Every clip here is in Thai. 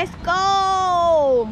let's go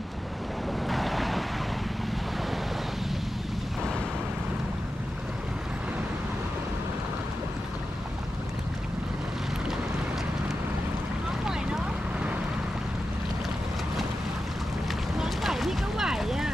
น้องไหวเนาะน้องไหวพี่ก็ไหวอะ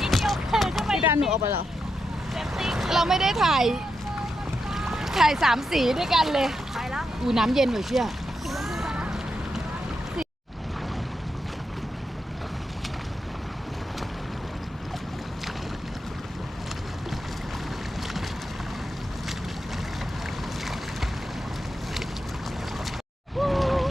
อีเดียวเออทำไมพี่ดันหนูออกไปเหรอเซฟตี้เราไม่ได้ถ่าย ถ่ายสามสีด้วยกันเลย ไปแล้วอูน้ำเย็นหน่อยเชี่ย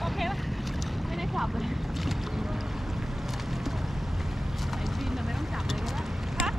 โอเคปะไม่ได้จับเลยไอฟินแต่ไม่ต้องจับเลยก็ได้ฮะ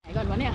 ไหนก่อนวะเนี่ย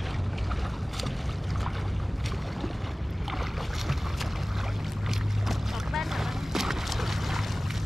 ตบแป้นหน่อย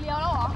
เลี้ยวแล้วเหรอ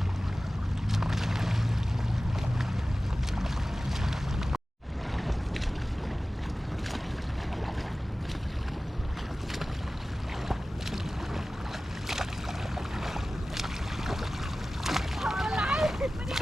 หมายถึงได้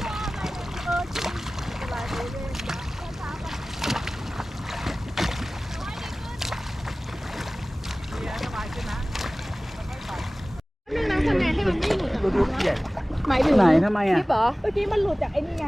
ทำไมอะ คลิปเหรอเมื่อกี้มันหลุดจากไอ้นี่ไง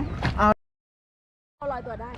เราลอยตัวได้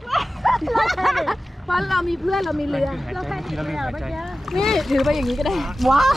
เพราะเรามีเพื่อนเรามีเรือ เราแค่ติดเลยอะเมื่อกี้นี่ถือไปอย่างนี้ก็ได้ ว้าว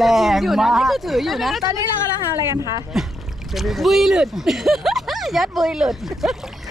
แรงอยู่นะมากนี่คือถืออยู่นะ ตอนนี้เรากำลังทำอะไรกันคะ บุยหลุด ยัดบุยหลุด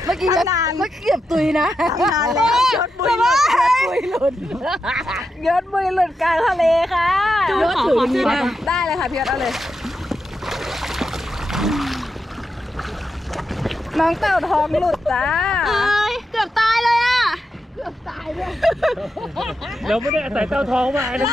เมื่อกี้ยัดเมื่อกี้เกือบตุยนะนานแล้วยศบุยหลุดยัดบุยหลุดยศบุยหลุดกลางทะเลค่ะยศถืออย่างนี้นะได้เลยค่ะพี่ยศเอาเลย น้องเต่าทองหลุดจ้า เอ้ยเกือบตายเลยอะ เราไม่ได้ใส่เต้าทองมาเลย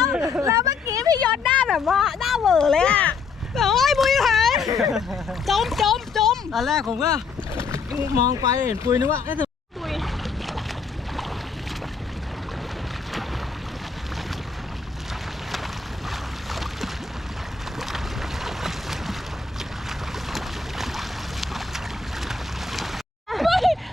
แล้วเมื่อกี้พี่ยศหน้าแบบว่าหน้าเหวอเลยอะโอ้ยบุยหายจมจมจม ตอนแรกผมก็มองไปเห็นปุยนึกว่าเอ๊ะ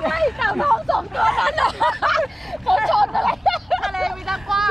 ไม่เต่าทองสองตัวนั้นน่ะเขาชนอะไร ทะเลมีตะกว้าง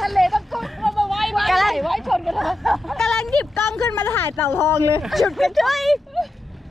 ทะเลต้องกุ้งมามาไหว้บ้านไหนไหว้ชนกันเถอะ กำลังหยิบกล้องขึ้นมาถ่ายเต่าทองเลยฉุดกันช่วย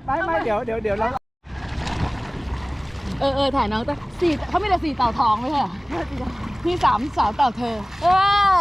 ไม่ไม่เดี๋ยวเดี๋ยวเดี๋ยวเราเออเออถ่ายน้องแต่สี่เขาไม่ได้สี่เต่าทองไม่ใช่เหรอพี่สามสาวเต่าเธอ เออ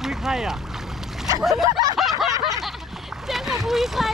ปุยใครอะเจ๊งกับบุยใคร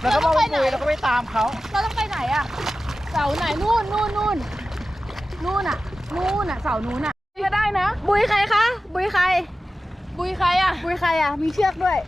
แล้วก็มาปุยแล้วก็ไปตามเขาเราต้องไปไหนอะเสาไหนนู่นนู่นนู่นนู่นอะนู่นอะเสานู่นอะก็ได้นะ บุยใครคะ บุยใคร บุยใครอะบุยใครอะ มีเชือกด้วย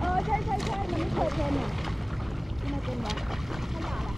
เออ ใช่ใช่ใช่มันไม่เคยเป็นอะมันมาเป็นวะขยะแหละ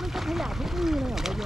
มันจะขยะที่มีเลยเหรอวะยศเออ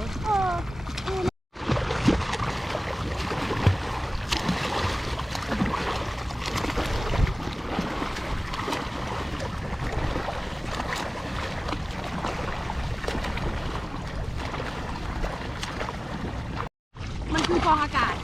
มันคือฟองอากาศ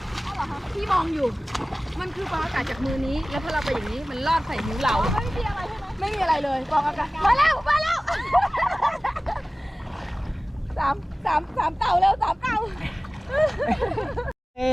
ที่มองอยู่ มันคือฟองอากาศจากมือนี้ แล้วพอเราไปอย่างนี้มันลอดใส่นิ้วเรา ไม่มีอะไรใช่ไหมไม่มีอะไรเลยฟองอากาศ มาแล้ว มาแล้ว สาม สามสามเต่าแล้วสามเต่าเเฮ้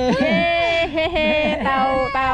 เฮ้เฮ้เต่าเต่า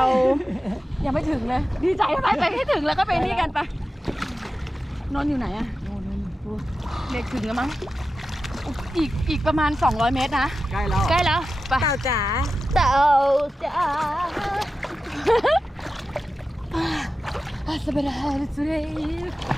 ยังไม่ถึงเลย ดีใจไปไปให้ถึงแล้วก็ไปนี่กันไปนอนอยู่ไหนอะน่นนู่นเด็กถึงแล้วมั้งอีกอีกประมาณ 200 เมตรนะ ใกล้แล้วใกล้แล้วไปเต่าจ๋าเต่าจ้าอาสเปรฮาสุเร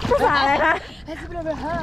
ภาษาอะไรคะอาสเปรฮา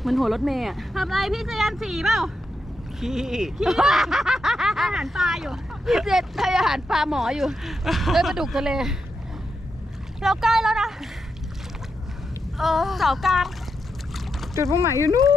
เหมือนหัวรถเมย์อะทำอะไรพี่จะยันสีเปล่าขี้อาหารปลาอยู่ พี่เจษให้อาหารปลาหมออยู่ด้วยปลาดุกทะเล เราใกล้แล้วนะเออเสากลางจุดมุ่งหมายอยู่นู่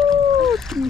น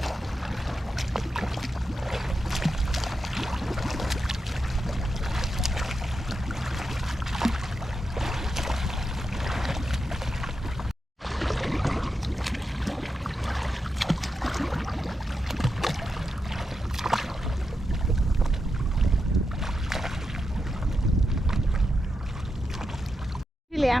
พี่เลี้ยง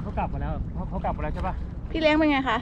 เขากลับมาแล้วเขาเขาก ลับมาแล้วใช่ปะพี่เลี้ยงเป็นไงคะ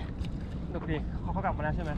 สนุกดีเขาเขากลับมาแล้วใช่ไหม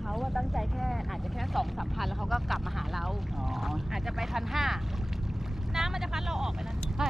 เขาอะตั้งใจแค่อาจจะแค่สองสามพันแล้วเขาก็กลับมาหาเรา อ๋ออาจจะไปพันห้าน้ำมันจะพัดเราออกไปนะใช่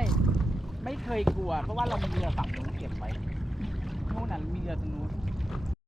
ไม่เคยกลัว เพราะว่าเรามีเรือฝั่งนู้นเก็บไว้นู่นน่ะมีเรือตรงนู้น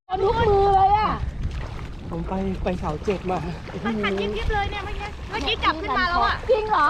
คนทุกมือเลยอะ ผมไปไปเสาเจ็ดมามันพัดยิบยิบเลยเนี่ยเมื่อกี้เมื่อกี้จับขึ้นมาแล้วอะจริงเหรอ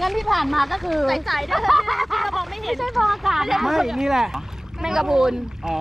งั้นที่ผ่านมาก็คือ ใสๆด้วยที่เรามองไม่เห็ไม่นใช่ฟองอากาศนะไม่นี่แหละ แมงกะพรุน อ๋อ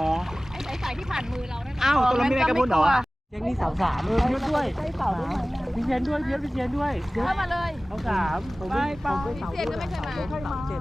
ไอ้ใสๆที่ผ่านมือเรานั่นน่ะอ้าวตัวเรามีอะไรกระพุนเหรองั้นก็ไม่กลัวเจงนี่เสาสามเออเพียนด้วยใช่เสาด้วยไหมอะพี่เพียนด้วยเพียนพี่เพียนด้วยเข้ามาเลยเสาสามผมไปไปพี่เจนก็ไม่เคยมาเสาเจ็ด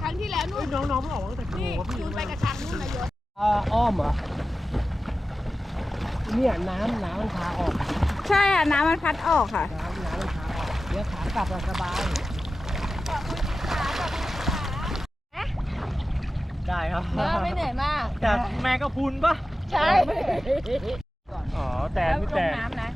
ครั้งที่แล้วนู่นน้องๆเพิ่งออกมาตั้งแต่นี่โอ้โหพี่จูนไปกระชังนู่นนายศ อ่าอ้อมเหรอ เนี่ยน้ำน้ำมันพาออก ใช่อะน้ำมันพัดออกค่ะ น้ำน้ำมันพาออกเดี๋ยวขากลับอะสบาย ได้ครับเออไม่เหนื่อยมากจากแม่ก็พุนปะใช่ อ๋อ แต่แล้วไม่ลแต่งน้ำนะ